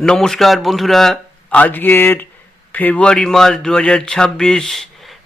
নমস্কার বন্ধুরা, আজকের ফেব্রুয়ারি মাস দু ছাব্বিশ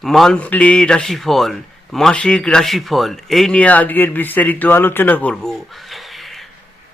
মান্থলি রাশিফল, মাসিক রাশিফল, এই নিয়ে আজকের বিস্তারিত আলোচনা করব।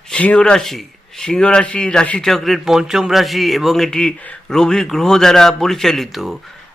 সিংহ রাশি সিংহ রাশি রাশিচক্রের পঞ্চম রাশি এবং এটি রবি গ্রহ দ্বারা পরিচালিত।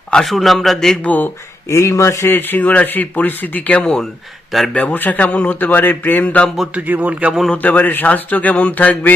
আসুন আমরা দেখব এই মাসে সিংহ রাশির পরিস্থিতি কেমন, তার ব্যবসা কেমন হতে পারে, প্রেম দাম্পত্য জীবন কেমন হতে পারে, স্বাস্থ্য কেমন থাকবে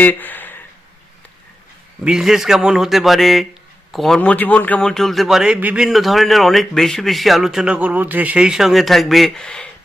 বিজনেস কেমন হতে পারে, কর্মজীবন কেমন চলতে পারে, বিভিন্ন ধরনের অনেক বেশি বেশি আলোচনা করব, যে সেই সঙ্গে থাকবে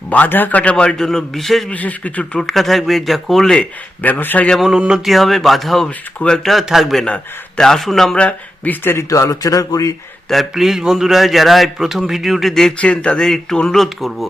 বাধা কাটাবার জন্য বিশেষ বিশেষ কিছু টোটকা থাকবে যা করলে ব্যবসায় যেমন উন্নতি হবে, বাধাও খুব একটা থাকবে না। তাই আসুন আমরা বিস্তারিত আলোচনা করি। তাই প্লিজ বন্ধুরা, যারা এই প্রথম ভিডিওটি দেখছেন, তাদের একটু অনুরোধ করব,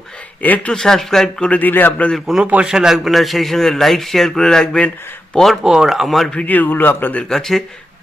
একটু সাবস্ক্রাইব করে দিলে আপনাদের কোনো পয়সা লাগবে না, সেই সঙ্গে লাইক শেয়ার করে রাখবেন, পরপর আমার ভিডিওগুলো আপনাদের কাছে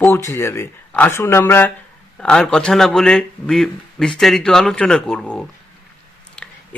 পৌঁছে যাবে। আসুন আমরা আর কথা না বলে বিস্তারিত আলোচনা করব।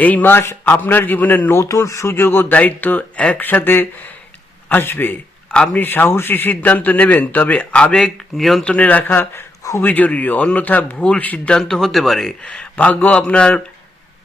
এই মাস আপনার জীবনে নতুন সুযোগ ও দায়িত্ব একসাথে আসবে। আপনি সাহসী সিদ্ধান্ত নেবেন, তবে আবেগ নিয়ন্ত্রণে রাখা খুবই জরুরি। অন্যথা ভুল সিদ্ধান্ত হতে পারে। ভাগ্য আপনার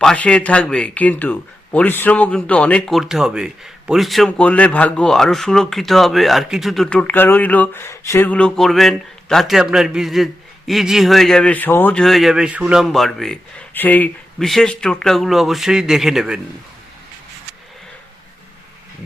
পাশে থাকবে, কিন্তু পরিশ্রমও কিন্তু অনেক করতে হবে। পরিশ্রম করলে ভাগ্য আরও সুরক্ষিত হবে, আর কিছু তো টোটকা রইল, সেগুলো করবেন, তাতে আপনার বিজনেস ইজি হয়ে যাবে, সহজ হয়ে যাবে, সুনাম বাড়বে। সেই বিশেষ টোটকাগুলো অবশ্যই দেখে নেবেন।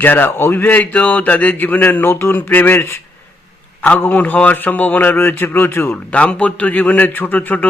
যারা অবিবাহিত, তাদের জীবনে নতুন প্রেমের আগমন হওয়ার সম্ভাবনা রয়েছে প্রচুর। দাম্পত্য জীবনে ছোট ছোট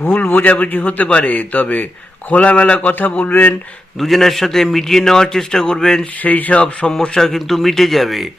ভুল বোঝাবুঝি হতে পারে, তবে খোলামেলা কথা বলবেন, দুজনের সাথে মিটিয়ে নেওয়ার চেষ্টা করবেন, সেই সব সমস্যা কিন্তু মিটে যাবে।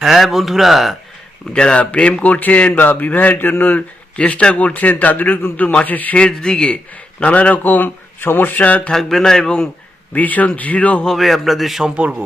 হ্যাঁ বন্ধুরা, যারা প্রেম করছেন বা বিবাহের জন্য চেষ্টা করছেন, তাদেরও কিন্তু মাসের শেষ দিকে নানা রকম সমস্যা থাকবে না এবং ভীষণ দৃঢ় হবে আপনাদের সম্পর্ক।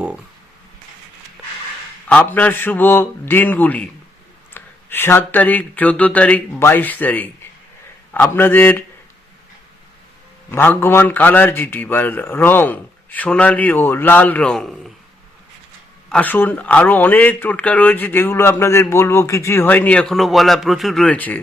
আপনার শুভ দিনগুলি। সাত তারিখ, চোদ্দ তারিখ, বাইশ তারিখ। আপনাদের ভাগ্যবান কালার যেটি বা রং, সোনালি ও লাল রং। আসুন আরও অনেক টোটকা রয়েছে যেগুলো আপনাদের বলব, কিছুই হয়নি, এখনও বলা প্রচুর রয়েছে।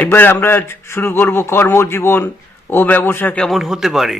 একবার আমরা শুরু করব কর্মজীবন ও ব্যবসা কেমন হতে পারে।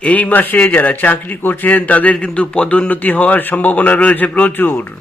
এই মাসে যারা চাকরি করছেন, তাদের কিন্তু পদোন্নতি হওয়ার সম্ভাবনা রয়েছে প্রচুর।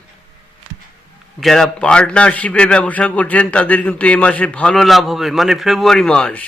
যারা পার্টনারশিপে ব্যবসা করছেন, তাদের কিন্তু এই মাসে ভালো লাভ হবে মানে ফেব্রুয়ারি মাস।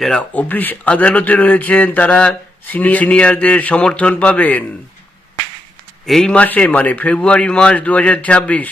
যারা অফিস আদালতে রয়েছেন, তারা সিনি- সিনিয়রদের সমর্থন পাবেন। এই মাসে মানে ফেব্রুয়ারি মাস দু ছাব্বিশ,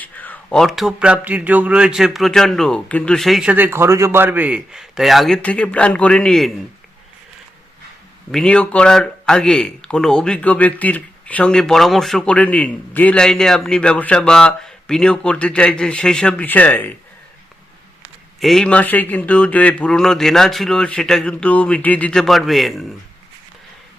অর্থপ্রাপ্তির যোগ রয়েছে প্রচণ্ড, কিন্তু সেই সাথে খরচও বাড়বে। তাই আগের থেকে প্ল্যান করে নিন। বিনিয়োগ করার আগে কোনো অভিজ্ঞ ব্যক্তির সঙ্গে পরামর্শ করে নিন যে লাইনে আপনি ব্যবসা বা বিনিয়োগ করতে চাইছেন সেই সব বিষয়ে। এই মাসে কিন্তু যে পুরনো দেনা ছিল সেটা কিন্তু মিটিয়ে দিতে পারবেন।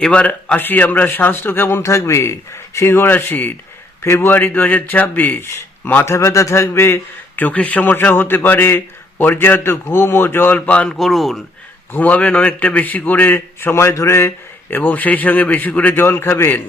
এবার আসি আমরা, স্বাস্থ্য কেমন থাকবে? সিংহ রাশির, ফেব্রুয়ারি দু হাজার ছাব্বিশ, মাথা ব্যথা থাকবে, চোখের সমস্যা হতে পারে, পর্যাপ্ত ঘুম ও জল পান করুন। ঘুমাবেন অনেকটা বেশি করে সময় ধরে এবং সেই সঙ্গে বেশি করে জল খাবেন।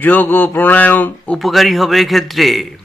যোগ ও প্রাণায়াম উপকারী হবে এক্ষেত্রে।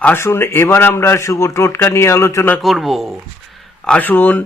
আসুন, এবার আমরা শুভ টোটকা নিয়ে আলোচনা করব। আসুন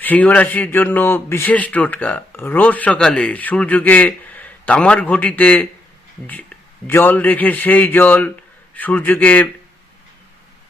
সিংহ রাশির জন্য বিশেষ টোটকা। রোজ সকালে সূর্যকে তামার ঘটিতে জল রেখে সেই জল সূর্যকে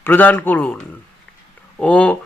প্রদান করুন। ও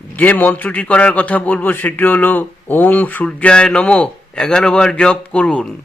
যে মন্ত্রটি করার কথা বলব সেটি হলো, ওং সূর্যায় নম, এগারো বার জপ করুন।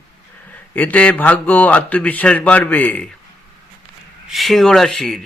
এতে ভাগ্য, আত্মবিশ্বাস বাড়বে। সিংহ রাশির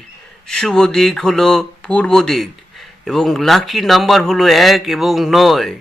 শুভ দিক হলো পূর্ব দিক, এবং লাকি নাম্বার হলো এক এবং নয়।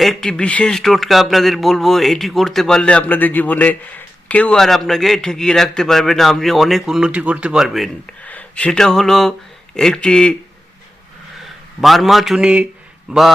একটি বিশেষ টোটকা আপনাদের বলব, এটি করতে পারলে আপনাদের জীবনে কেউ আর আপনাকে ঠেকিয়ে রাখতে পারবে না, আপনি অনেক উন্নতি করতে পারবেন। সেটা হলো, একটি বার্মা চুনি বা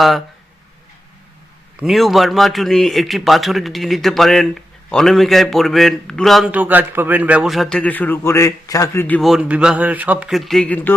নিউ বার্মা চুনি একটি পাথরে যদি নিতে পারেন, অনামিকায় পড়বেন, দুরান্ত কাজ পাবেন, ব্যবসা থেকে শুরু করে চাকরি জীবন, বিবাহের সব ক্ষেত্রেই কিন্তু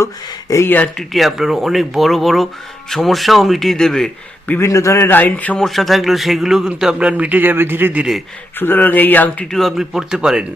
এই আংটিটি আপনার অনেক বড় বড় সমস্যাও মিটিয়ে দেবে। বিভিন্ন ধরনের আইন সমস্যা থাকলেও সেগুলো কিন্তু আপনার মিটে যাবে ধীরে ধীরে। সুতরাং এই আংটিটিও আপনি পড়তে পারেন।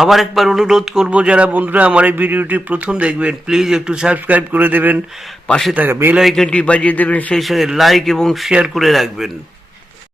আবার একবার অনুরোধ করব, যারা বন্ধুরা আমার এই ভিডিওটি প্রথম দেখবেন প্লিজ একটু সাবস্ক্রাইব করে দেবেন, পাশে থাকা বেল আইকনটি বাজিয়ে দেবেন, সেই সঙ্গে লাইক এবং শেয়ার করে রাখবেন।